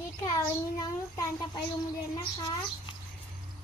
ดีค่ะวันนี้น้องลูกตาลจะไปโรงเรียนนะคะ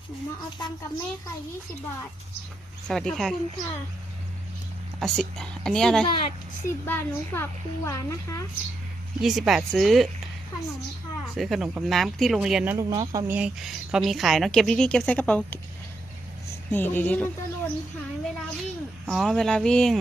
หนูมาเอาตังค์กับแม่ค่ะ20บาทสวัสดีขอบค่ะคุณค่ะอะสิอันนี้อะไรสิบบาทสิบบาทหนูฝากครูหวานนะคะ ยี่สิบบาทซื้อ ขนมค่ะ ซื้อขนมกับน้ำที่โรงเรียนนะลูกเนาะเขามีให้เขามีขายเนาะเก็บดีๆเก็บใส่กระเป๋านี่ตรงดีนี้ๆลูมักนจะหล่นหายเวลาวิ่ง อ๋อเวลาวิ่ง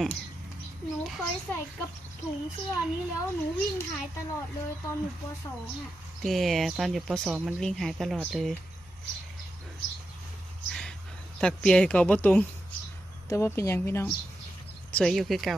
หนูเคยใส่กับถุงเสื้อนี้แล้วหนูวิ่งหายตลอดเลยตอนหนูปสองอะเดี๋ย ตอนอยู่ปสองมันวิ่งหายตลอดเลยถักเปียให้เก่าบ่ตุง แต่ว่าเป็นหยังพี่น้อง สวยอยู่คือเก่า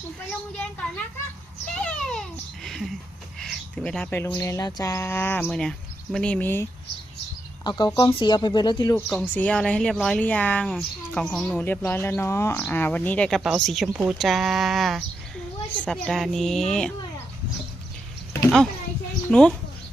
หนูไปโรงเรียนก่อนนะคะเย้ถึงเวลาไปโรงเรียนแล้วจ้ามื่อเนี่ยมื่อนี้มีเอาเกากล้องสีเอาไปเบิดแล้วที่ลูกกล่องสีเอาอะไรให้เรียบร้อยหรือยังของของหนูเรียบร้อยแล้วเนาะอ่า วันนี้ได้กระเป๋าสีชมพูจ้าหนูว่าจะสัปดาห์นี้ เอาหนู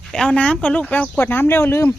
ไปเอาน้ำก่อนลูกไปเอาขวดน้ำเร็วลืม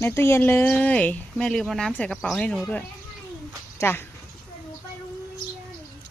ในตู้เย็นเลย แม่ลืมเอาน้ำใส่กระเป๋าให้หนูด้วยจ้ะ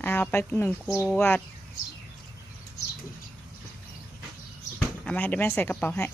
เอาไปหนึ่งขวดเอามาให้เดี๋ยวแม่ใส่กระเป๋าให้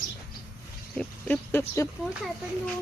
อึ๊บอึ๊บอึ๊บอึ๊บหนูใส่เป็นรู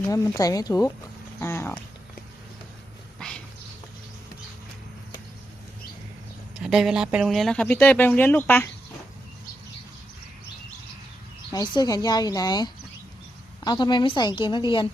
เนื้อมันใส่ไม่ถูกอ้าวไปได้เวลาไปโรงเรียนแล้วค่ะพี่เต้ยไปโรงเรียนลูกปะ ไหนเสื้อแขนยาวอยู่ไหน เอาทำไมไม่ใส่กางเกงนักเรียน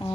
อ๋อ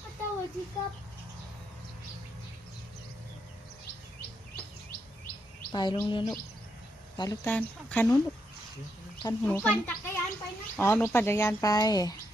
พระเจ้าวิจิกับไปโรงเรียนลูก ไปลูกตาลคันนู้นลูกคันของหหนูนูคัปั่นนจักรยานไปนะ อ๋อ หนูปั่นจักรยานไปค่ะ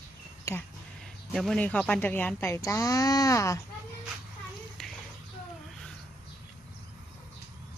เดี๋ยวมื่อนี้เขาปั่นจักรยานไปจ้า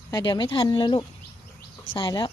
แต่เดี๋ยวไม่ทันแล้วลูก สายแล้ว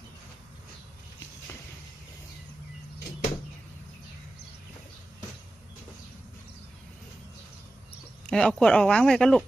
เออเอาขวดออกวางไว้ก็ลูก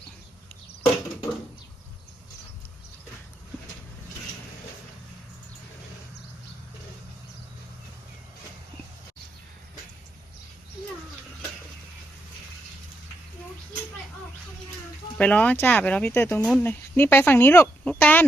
หนูขี่ไปออกข้างหน้าก็ ไปรอจ้าไปรอพี่เตอร์ตรงนู้นเลยนี่ไปฝั่งนี้ลูกลูกตาล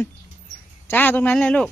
จ้าตรงนั้นเลยลูก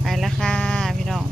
ไปแล้วค่ะพี่น้อง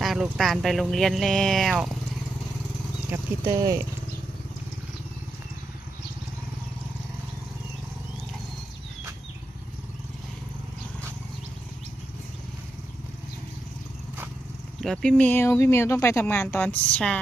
ตาลูกตาลไปโรงเรียนแล้ว กับพี่เต้ย เหลือพี่มิวพี่มิวต้องไปทำงานตอนเช้า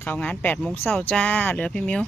เขางานแปดโมงเช้าจ้า เหลือพี่มิว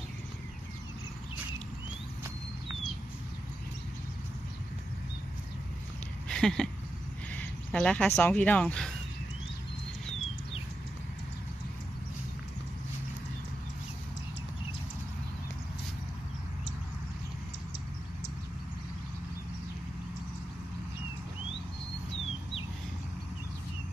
แหละค่ะสองพี่น้อง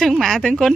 ถึงหมาถึงคน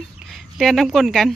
เรียนน้ำกลนกัน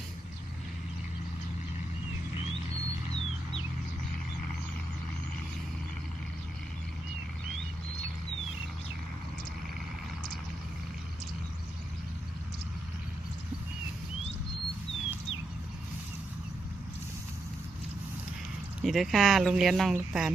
นี่เด้วยค่ะโรงเรียนน้องลูกตาล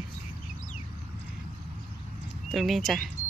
ตรงนี้จ้ะ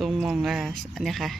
ตรงมองอ่าอันนี้ค่ะ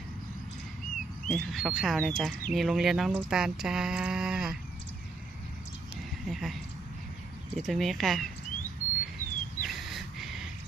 นี่ค่ะขาวๆเนี่ยจ้ะนี่โรงเรียนน้องลูกตาลจ้า นี่ค่ะ อยู่ตรงนี้ค่ะ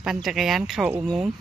ปั่นจักรยานเข้าอุโมงค์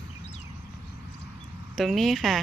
ตรงนี้ค่ะ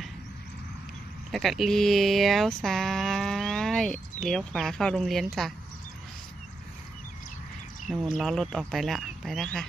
แล้วก็เลี้ยวซ้าย เลี้ยวขวาเข้าโรงเรียนจ้ะนู่นล้อรถออกไปแล้ว ไปแล้วค่ะ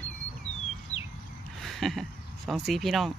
สองสีพี่น้อง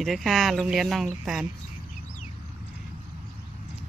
นี่นี่เด้วยค่ะโรงเรียนน้องลูกตาล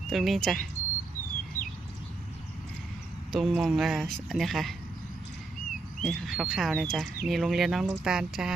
ตรงนี้จ้ะ ตรงมองอ่าอันนี้ค่ะ นี่ค่ะขาวๆเนี่ยจ้ะ นี่โรงเรียนน้องลูกตาลจ้า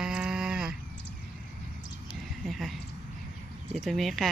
นี่ค่ะ อยู่ตรงนี้ค่ะ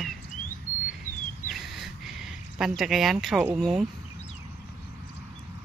ปั่นจักรยานเข้าอุโมงค์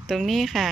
ตรงนี้ค่ะ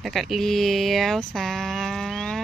แล้วก็เลี้ยวซ้า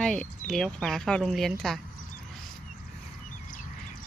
ย เลี้ยวขวาเข้าโรงเรียนจ้ะ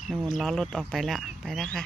นู่นล้อรถออกไปแล้ว ไปแล้วค่ะ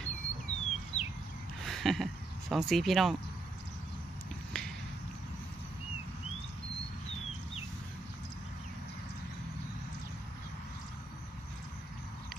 สองสีพี่น้อง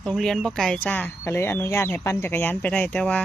โรงเรียนบ่ไกลจ้า ก็เลยอนุญาตให้ปั่นจักรยานไปได้ แต่ว่า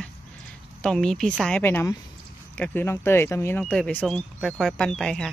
ต้องมีพี่สายไปน้ำก็คือน้องเตยต้องมีน้องเตยไปส่งค่อยๆปั่นไปค่ะ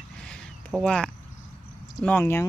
เพราะว่าน้องยัง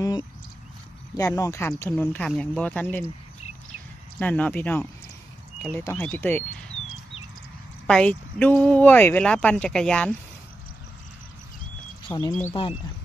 ญาติน้องขามถนนขามอย่างบ่ทันเล่น นั่นเนาะพี่น้องก็เลยต้องให้พี่เตยไปด้วยเวลาปั่นจักรยานเขาในหมู่บ้านอะ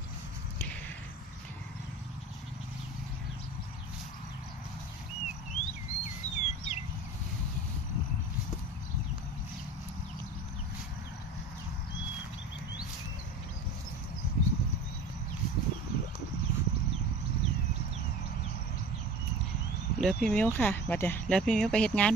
เหลือพี่มิ้วค่ะบัดเดี๋ยวเหลือพี่มิ้วไปเฮ็ดงาน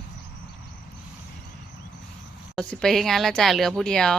เราสิไปเฮ็ดงานแล้วจ้าเหลือผู้เดียว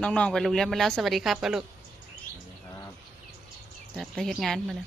น้องๆไปโรงเรียนมาแล้วสวัสดีครับก็ลูกสวัสดีครับจะไปเฮ็ดงานมาเลย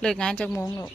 เลิกงานจากโมงลูก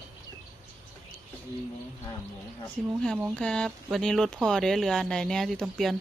สี่โมงห้าโมงครับสี่โมงห้าโมงครับ วันนี้รถพ่อเด้อเหลืออันใดแน่ที่ต้องเปลี่ยน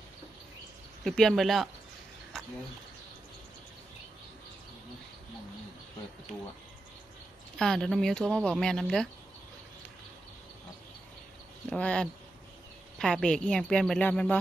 หรือเปลี่ยนหมดแล้วเรื่องมองนี่เปิดประตูอะ อ่าเดี๋ยวน้องมิวโทรมาบอกแม่นำเด้อแล้วว่าอันผ่าเบรกอีหยังเปลี่ยนหมดแล้วมันบ่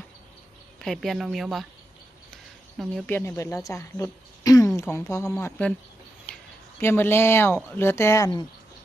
ใครเปลี่ยนน้องมิวบ่น้องมิวเปลี่ยนให้เบิดแล้วจ้ะรถของพ่อขมอดเพิ่นเปลี่ยนหมดแล้วเหลือแต่อัน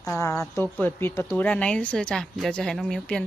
อ่าตัวเปิดปิดประตูด้านในซื่อจ้ะเดี๋ยวจะให้น้องมิวเปลี่ยน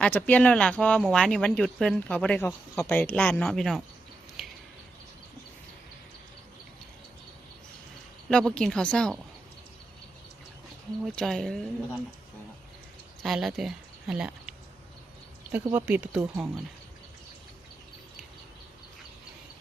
อาจจะเปลี่ยนแล้วล่ะเพราะว่าเมื่อวานนี้วันหยุดเพิ่นเขาไม่ได้เขาเขาไปร้านเนาะพี่น้องเราไปกินข้าวเช้า โอ้ยจอยเอ้ยไม่ทันหรอกไปละตายแล้วเด้อหันละแล้วคือว่าปิดประตูห้องอะนะ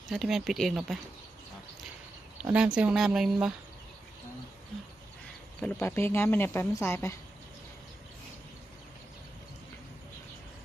ถ้าที่แม่ปิดเองหรอกไปเอาน้ำใส่ห้องน้ำเลยมันบ่ไปลูกไปไปเฮ็ดงานมันเนี่ยไปมันสายไป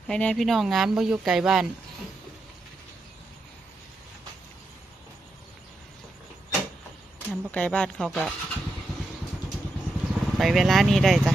ให้แน่พี่น้องงานบ่อยู่ไกลบ้านงานบ่ไกลบ้านเขาก็ ไปเวลานี้ได้จ้ะ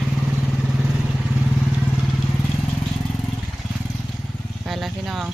ไปแล้วพี่น้อง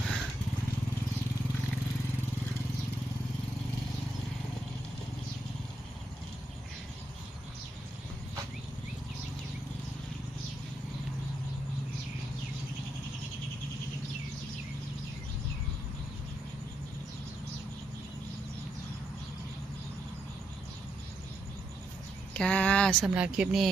ค่ะสำหรับคลิปนี้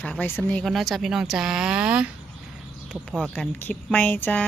ฝากไว้สำนีก็นเนาจ้าพี่น้องจ้าพบพอกันคลิปไม่จ้า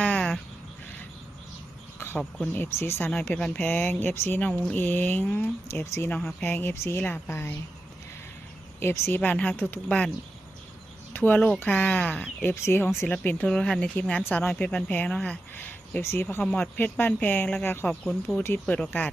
ขอบคุณ FC สาวน้อยเพชรบันแพง FC น้องวุงอิง FC น้องหักแพง FC ลาไป FC บ้านฮักทุกๆบ้าน ทั่วโลกค่ะ FC ของศิลปินทุกท่านในทีมงานสาวน้อยเพชรบันแพงเนาะค่ะ FC พระขมอดเพชรบ้านแพงแล้วก็ขอบคุณผู้ที่เปิดโอกาส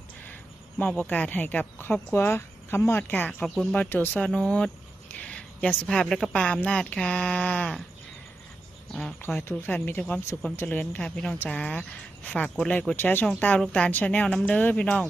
มอบโอกาสให้กับครอบครัว คำมอดค่ะ ขอบคุณบอโจซอนุชยาสุภาพและก็ปาอำนาจค่ะอขอให้ทุกท่านมีแต่ความสุขความเจริญค่ะ พี่น้องจ๋าฝากกดไลค์กดแชร์ช่องต้าลูกตาลชาแนลน้ำเด้อพี่น้อง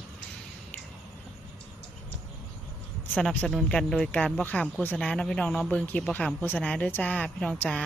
สนับสนุนกันโดยการบ่ขามโฆษณานะพี่น้องน้องเบิงคลิปบ่ขามโฆษณาด้อจ้า พี่น้องจ๋า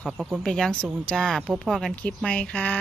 ขอบพระคุณเป็นอย่างสูงจ้า พบพ่อกันคลิปใหม่ค่ะ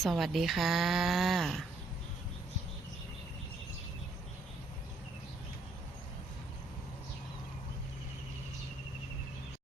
สวัสดีค่ะ